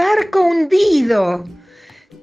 barco hundido.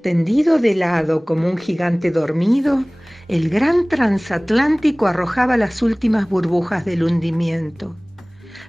Tendido de lado como un gigante dormido, el gran transatlántico arrojaba las últimas burbujas del hundimiento.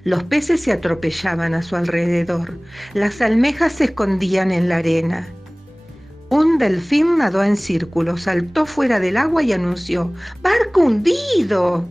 Los peces se atropellaban a su alrededor, las almejas se escondían en la arena. Un delfín nadó en círculo, saltó fuera del agua y anunció, ¡Barco hundido!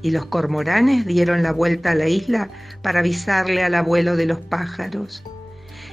Y los cormoranes dieron la vuelta a la isla para avisarle al abuelo de los pájaros.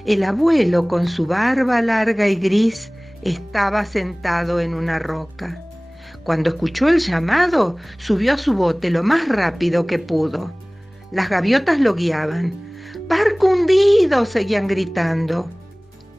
El abuelo, con su barba larga y gris, estaba sentado en una roca. Cuando escuchó el llamado, subió a su bote lo más rápido que pudo. Las gaviotas lo guiaban. ¡Barco hundido! seguían gritando.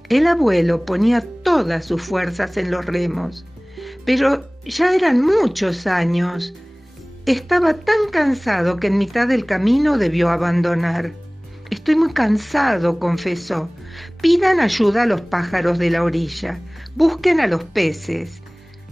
El abuelo ponía todas sus fuerzas en los remos, pero ya eran muchos años. Estaba tan cansado que en mitad del camino debió abandonar. Estoy muy cansado, confesó. Pidan ayuda a los pájaros de la orilla. Busquen a los peces.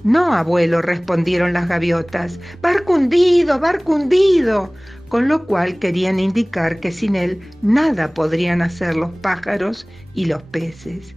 No, abuelo, respondieron las gaviotas. Barco hundido, barco hundido. Con lo cual querían indicar que sin él nada podrían hacer los pájaros y los peces.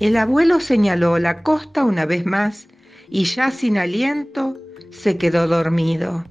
El abuelo señaló la costa una vez más y ya sin aliento se quedó dormido.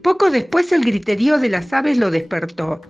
Poco después el griterío de las aves lo despertó.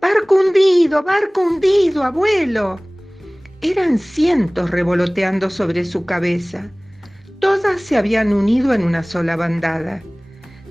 Barco hundido, barco hundido, abuelo. Eran cientos revoloteando sobre su cabeza Todas se habían unido en una sola bandada.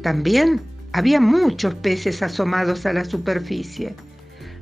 También había muchos peces asomados a la superficie.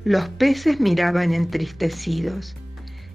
Los peces miraban entristecidos.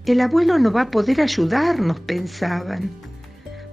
El abuelo no va a poder ayudarnos, pensaban.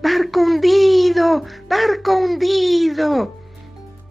Barco hundido, barco hundido.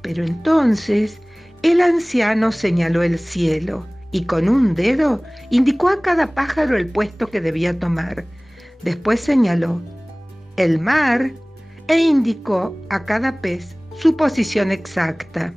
Pero entonces el anciano señaló el cielo y con un dedo indicó a cada pájaro el puesto que debía tomar. Después señaló, el mar e indicó a cada pez su posición exacta.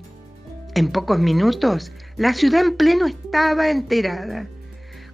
En pocos minutos, la ciudad en pleno estaba enterada.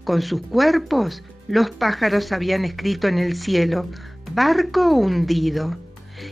Con sus cuerpos, los pájaros habían escrito en el cielo, barco hundido.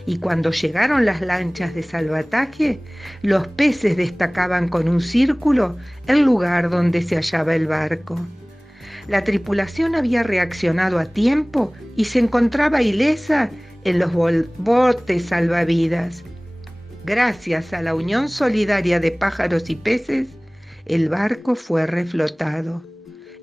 Y cuando llegaron las lanchas de salvataje, los peces destacaban con un círculo el lugar donde se hallaba el barco. La tripulación había reaccionado a tiempo y se encontraba ilesa en los botes salvavidas. Gracias a la unión solidaria de pájaros y peces, el barco fue reflotado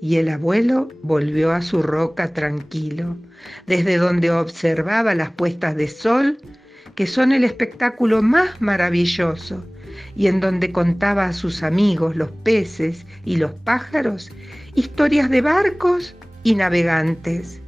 y el abuelo volvió a su roca tranquilo, desde donde observaba las puestas de sol, que son el espectáculo más maravilloso, y en donde contaba a sus amigos, los peces y los pájaros, historias de barcos y navegantes.